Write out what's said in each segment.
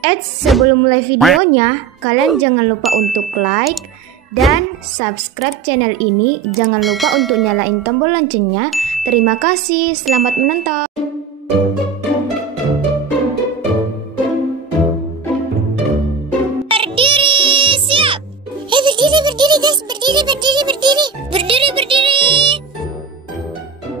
Eits, sebelum mulai videonya, kalian jangan lupa untuk like dan subscribe channel ini. Jangan lupa untuk nyalain tombol loncengnya. Terima kasih, selamat menonton.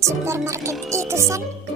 Supermarket itu, San?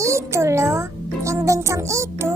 Itu loh, yang bencong itu.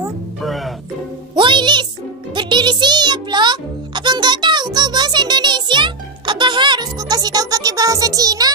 Woi, Lis. Berdiri siap loh. Apa nggak tahu kau bahasa Indonesia? Apa harus ku kasih tahu pakai bahasa Cina?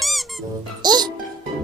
Ih,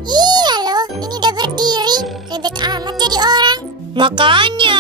iya loh. Ini udah berdiri. Ribet amat jadi orang. Makanya,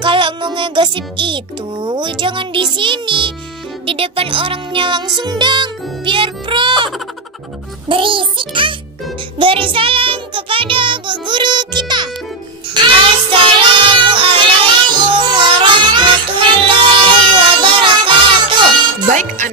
kalau mau ngegosip itu jangan di sini. Di depan orangnya langsung dong, biar pro. Berisik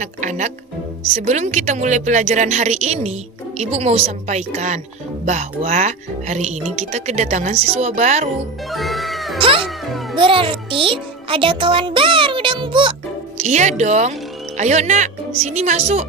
anak-anak, sebelum kita mulai pelajaran hari ini, Ibu mau sampaikan bahwa hari ini kita kedatangan siswa baru. Hah? Berarti ada kawan baru dong, Bu. Iya dong. Ayo nak, sini masuk.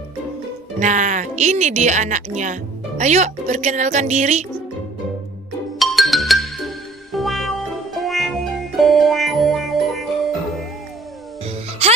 Nah, ini dia anaknya. Ayo, perkenalkan diri.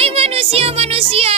Manusia-manusia,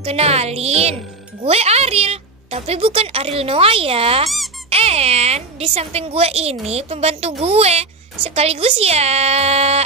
kenalin, gue Aril, tapi bukan Aril Noah ya. And di samping gue ini pembantu gue, sekaligus ya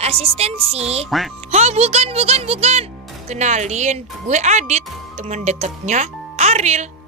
asistensi. Oh, bukan, bukan, bukan. Kenalin, gue Adit, teman dekatnya Aril.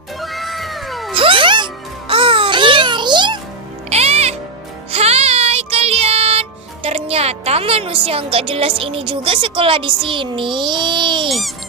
Ternyata manusia nggak jelas ini juga sekolah di sini.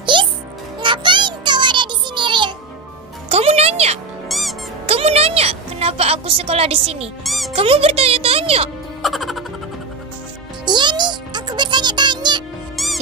Is, ngapain kau ada di sini, Ril? Kamu nanya? Kamu nanya kenapa aku sekolah di sini? Kamu bertanya-tanya? Iya nih, aku bertanya-tanya.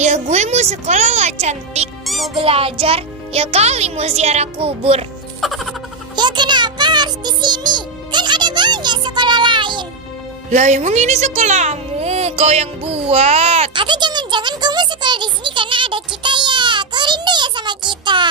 Ya gue mau sekolah lah cantik, mau belajar. Ya kali mau ziarah kubur. Ya kenapa harus di sini? Kan ada banyak sekolah lain. Lah emang ini sekolahmu, kau yang buat. Atau jangan-jangan kamu sekolah di sini karena ada kita ya? Kau rindu ya sama kita?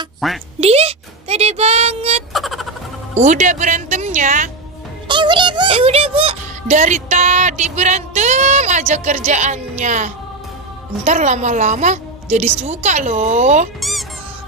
Dih, pede banget. Udah berantemnya. Eh udah bu. Eh udah bu. Dari tadi berantem aja kerjaannya. Ntar lama-lama jadi suka loh.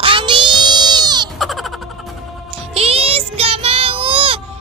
Amin. Is, gak mau.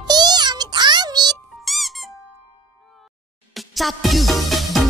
Ih, amit-amit. Satu,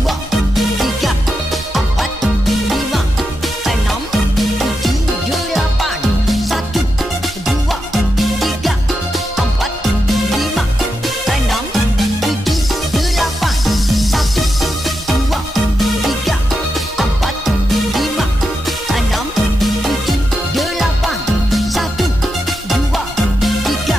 dua,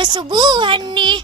kesubuhan nih.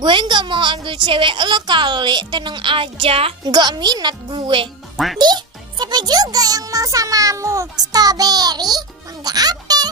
Gue nggak mau ambil cewek lo kali, tenang aja. Nggak minat gue. Dih, siapa juga yang mau samamu? Strawberry? Mangga apel?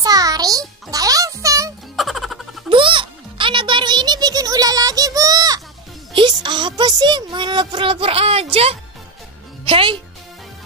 Sorry, nggak level. Bu, anak baru ini bikin ulah lagi, Bu. Is, apa sih? Main lepur-lepur aja. Hei,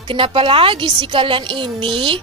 kenapa lagi sih kalian ini?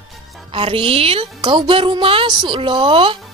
Aril, kau baru masuk loh.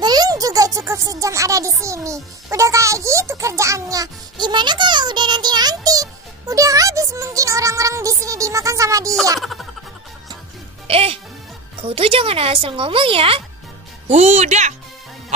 Belum juga cukup sejam ada di sini. Udah kayak gitu kerjaannya. Gimana kalau udah nanti-nanti? Udah habis mungkin orang-orang di sini dimakan sama dia. eh, kau tuh jangan asal ngomong ya. Udah,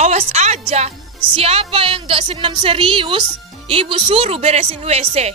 awas aja. Siapa yang gak senam serius, ibu suruh beresin WC.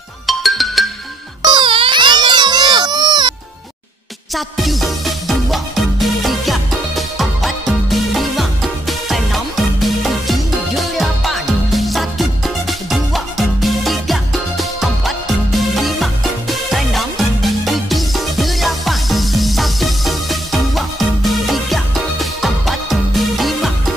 Satu,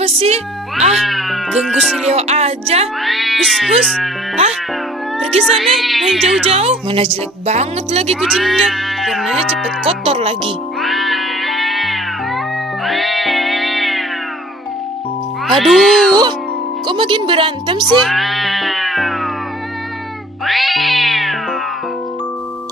siapa sih? Ah, ganggu si Leo aja. Hus, hus. Ah, pergi sana, main jauh-jauh. Mana jelek banget lagi kucingnya. Warnanya cepet kotor lagi. Aduh, kok makin berantem sih?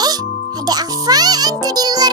Eh, ada apaan tuh di luar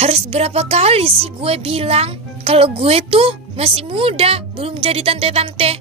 Harus berapa kali sih gue bilang kalau gue tuh masih muda, belum jadi tante-tante.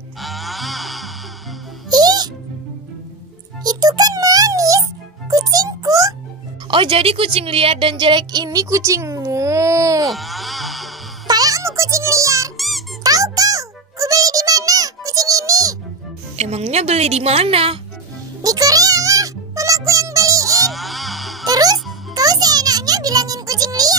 Ih, itu kan manis, kucingku. Oh, jadi kucing liar dan jelek ini kucingmu. Palamu kucing liar. Tahu kau, ku beli di mana kucing ini? Emangnya beli di mana? Di Korea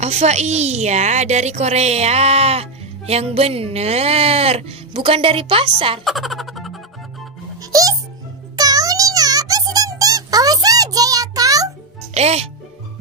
Apa iya dari Korea? Yang bener, bukan dari pasar. Is, kau nih ngapa sih tante? Awas aja ya kau. Eh,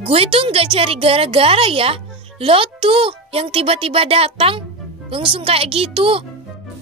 gue tuh nggak cari gara-gara ya. Lo tuh yang tiba-tiba datang langsung kayak gitu.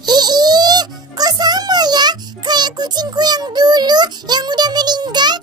Ih, kok sama ya? Kayak kucingku yang dulu, yang udah meninggal.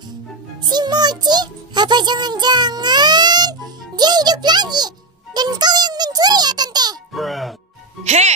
Si Mochi, apa jangan-jangan dia hidup lagi? Dan kau yang mencuri ya, Tante? He,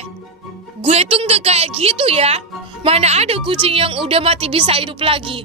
gue tuh nggak kayak gitu ya. Mana ada kucing yang udah mati bisa hidup lagi?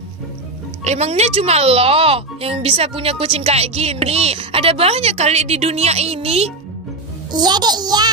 Emangnya cuma lo yang bisa punya kucing kayak gini? Ada banyak kali di dunia ini. Iya deh, iya.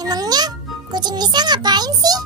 Emangnya kucing bisa ngapain sih?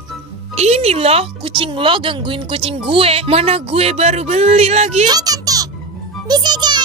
Ini loh, kucing lo gangguin kucing gue. Mana gue baru beli lagi? Hei, Tante. Bisa jadi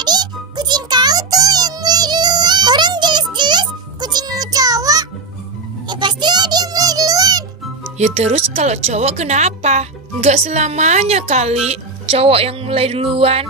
Ya terus kalau cowok kenapa? Nggak selamanya kali cowok yang mulai duluan.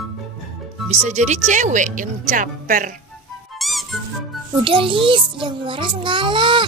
Bisa jadi cewek yang caper. Udah Lis, yang waras ngalah.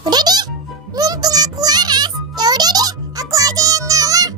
Udah deh, mumpung aku waras, ya udah deh, aku aja yang ngalah.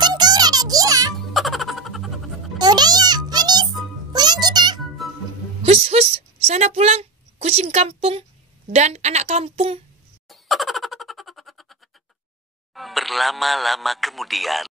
Kan kau rada gila. ya udah ya, Anis, pulang kita. Hus hus, sana pulang. Kucing kampung dan anak kampung. Berlama-lama kemudian.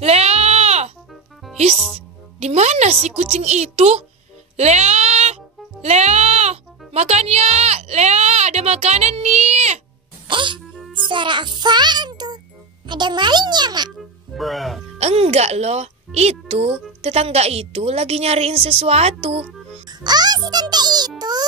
Leo! His, di mana sih kucing itu? Leo! Leo! Makan ya! Leo, ada makanan nih! Eh, suara apaan tuh? Ada maling ya, Mak? Enggak loh, itu tetangga itu lagi nyariin sesuatu. Oh, si tante itu.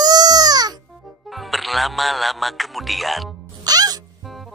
Berlama-lama kemudian.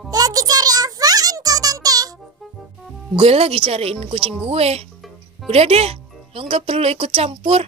Lagi cari apaan kau, Tante? Gue lagi cariin kucing gue. Udah deh, lo nggak perlu ikut campur.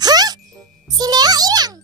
Hah? Si Leo hilang?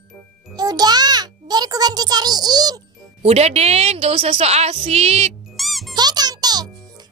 Yaudah, biar ku bantu cariin. Udah deh, nggak usah so asik. Hei, Tante.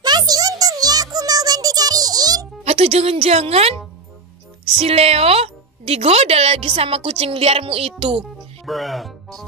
Masih untung ya aku mau bantu cariin. Atau jangan-jangan si Leo digoda lagi sama kucing liarmu itu.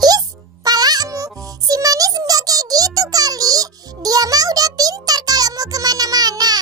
His, palamu. Si manis nggak kayak gitu kali. Dia mah udah pintar kalau mau ke mana-mana.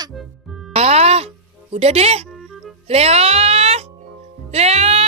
Ah, udah deh. Leo, Leo,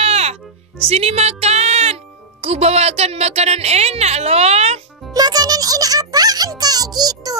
sini makan. Ku bawakan makanan enak loh. Makanan enak apaan kayak gitu?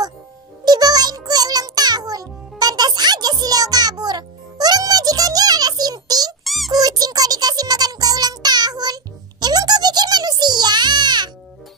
Dibawain kue ulang tahun. Pantas aja si Leo kabur. Kucing kok dikasih makan kue ulang tahun. Emang kau pikir manusia?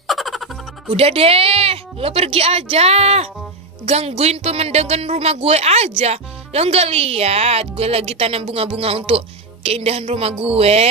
Udah deh, lo pergi aja. Gangguin pemandangan rumah gue aja. Lo nggak lihat gue lagi tanam bunga-bunga untuk keindahan rumah gue.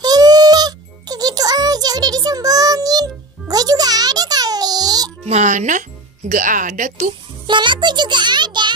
Eh, kayak gitu aja udah disombongin. Gue juga ada kali. Mana? Nggak ada tuh. Mamaku juga ada.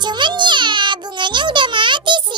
Cuman ya bunganya udah mati sih.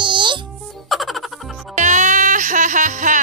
Ah, hahaha.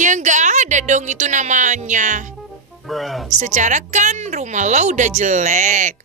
Ya nggak ada dong itu namanya. Secara kan rumah lo udah jelek.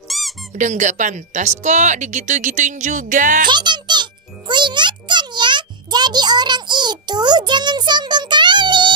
Udah nggak pantas kok digitu-gituin juga. Hei tante, ku ingatkan ya, Jadi orang itu jangan sombong kali.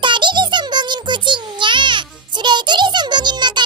Tadi disombongin kucingnya. Sudah itu disombongin makanannya.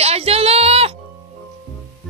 Pergi aja lo.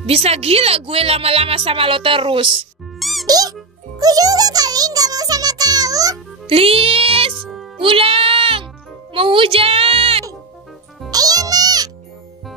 Bisa gila gue lama-lama sama lo terus. Ih, ku juga kali nggak mau sama kau. Lis, pulang. Mau hujan. Iya, Mak.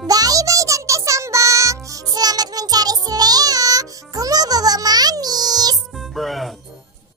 Bye-bye Tante Sombong. Selamat mencari si Leo. Ku mau bawa manis.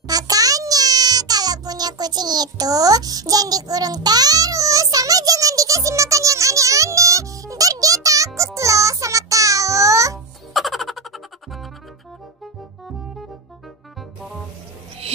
Makanya, kalau punya kucing itu, jangan dikurung terus.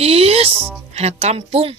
Yes, anak kampung.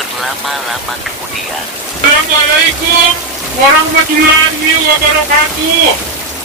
Berlama-lama kemudian, Assalamualaikum warahmatullahi wabarakatuh.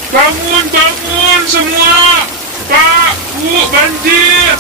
Bangun, bangun semua. Pak, Bu, banjir.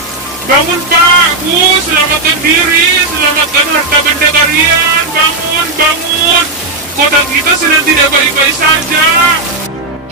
Bangun Pak, Bu, selamatkan diri, selamatkan harta benda kalian. Bangun, bangun. Kota kita sedang tidak baik-baik saja.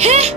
Heh,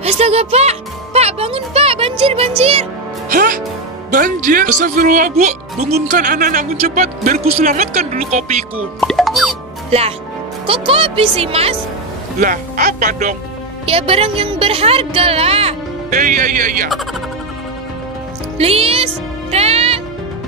astaga pak. Pak, bangun pak, banjir, banjir. Hah? Banjir? Astagfirullah, Bu. Bangunkan anak-anakmu cepat, biar ku selamatkan dulu kopiku. Lah, kok kopi sih mas? Lah, apa dong? Ya barang yang berharga lah. Eh, iya, iya, iya. Lis, Ren,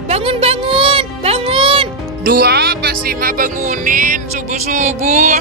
bangun, bangun, bangun. Dua apa sih ma bangunin subuh-subuh?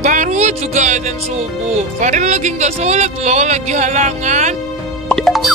Baru juga dan subuh. Farel lagi nggak sholat loh, lagi halangan.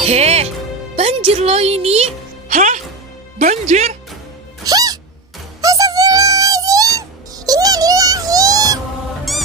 Heh, banjir loh ini. Hah? Banjir?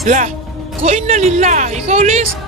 Lah, kok innalillahi kau Lis?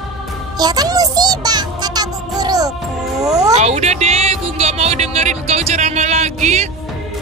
Ya kan musibah, kata bu guruku. Ah, udah deh, gue nggak mau dengerin kau ceramah lagi.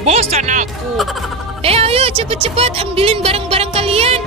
Bosan aku. Eh ayo cepet-cepet ambilin barang-barang kalian.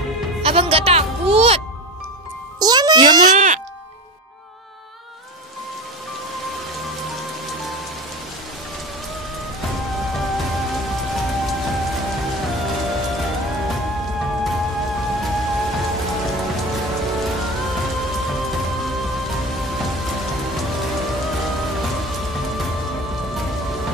Abang nggak takut.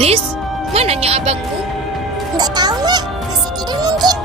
Lis, mananya abangmu? Nggak tahu, Mak. Masih tidur mungkin.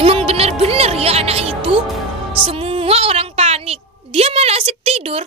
Emang bener-bener ya anak itu? Semua orang panik. Dia malah asik tidur.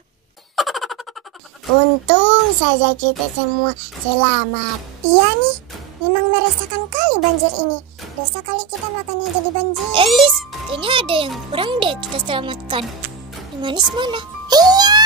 Untung saja kita semua selamat. Iya nih, memang meresahkan kali banjir ini. Dosa kali kita makannya jadi banjir. Elis, kayaknya ada yang kurang deh kita selamatkan. Si Manis mana? Iya,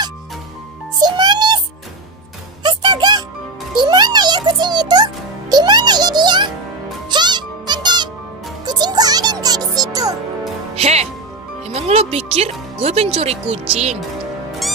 pencuri kucing?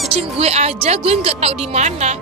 Kucing gue aja gue nggak tahu di mana.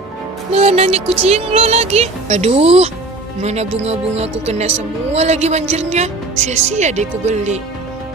Malah nanya kucing lo lagi. Aduh, mana bunga-bungaku kena semua lagi banjirnya. Sia-sia deh ku beli.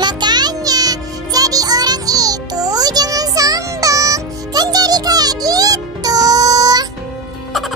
Makanya, jadi orang itu jangan sombong. Kan jadi kayak gitu.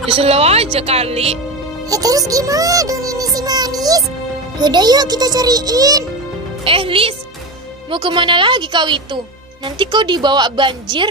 Ya selalu aja kali. Ya terus gimana dong ini si manis? Udah yuk kita cariin. Eh Lis, mau ke mana lagi kau itu? Nanti kau dibawa banjir?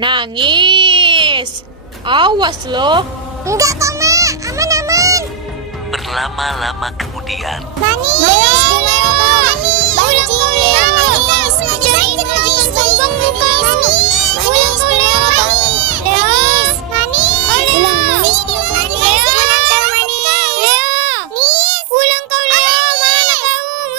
Nangis. Awas loh. Enggak kok, Ma. Aman-aman. berlama-lama kemudian, kau.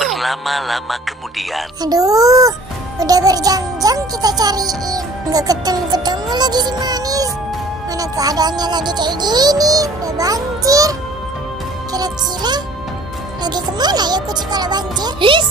berlama-lama kemudian, Aduh, udah berjam-jam kita cariin. Nggak ketemu-ketemu lagi si Manis. Mana keadaannya lagi kayak gini, udah banjir. Kira-kira lagi ke mana ya kucing kalau banjir? Lis,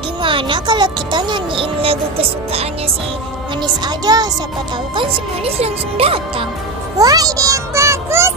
gimana kalau kita nyanyiin lagu kesukaannya si Manis aja? Siapa tahu kan si Manis langsung datang. Wah, ide yang bagus.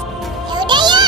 Ya udah ya.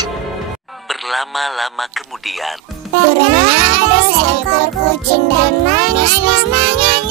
Berlama-lama kemudian. Pernah ada seekor kucing dan manis namanya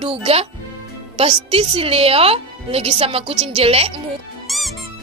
kuduga. Pasti si Leo lagi sama kucing jelekmu.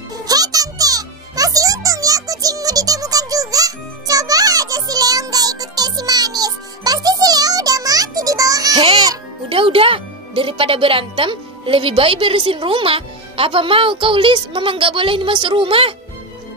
Hei tante, masih untung ya kucingmu ditemukan juga. Coba aja si Leo nggak ikut kayak si manis. Pasti si Leo udah mati di bawah air. He, udah-udah. Daripada berantem, lebih baik beresin rumah. Apa mau kau, Lis? Mama nggak boleh ini masuk rumah.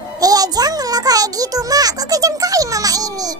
Ya janganlah kayak gitu, Mak. Kok kejam kali mama ini.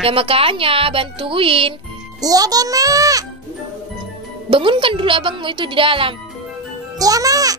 Ya makanya, bantuin. Iya deh, Mak. Bangunkan dulu abangmu itu di dalam. Iya, Mak.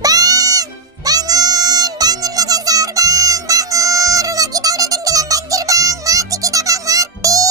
Bang! Bangun! Bangun makan sahur, Bang! Bangun! Rumah kita udah tenggelam banjir, Bang! Mati kita, Bang! Mati!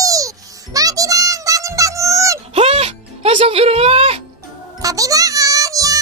Mati, Bang! Bangun, bangun! Hah? Astagfirullah. Tapi bohong, ya!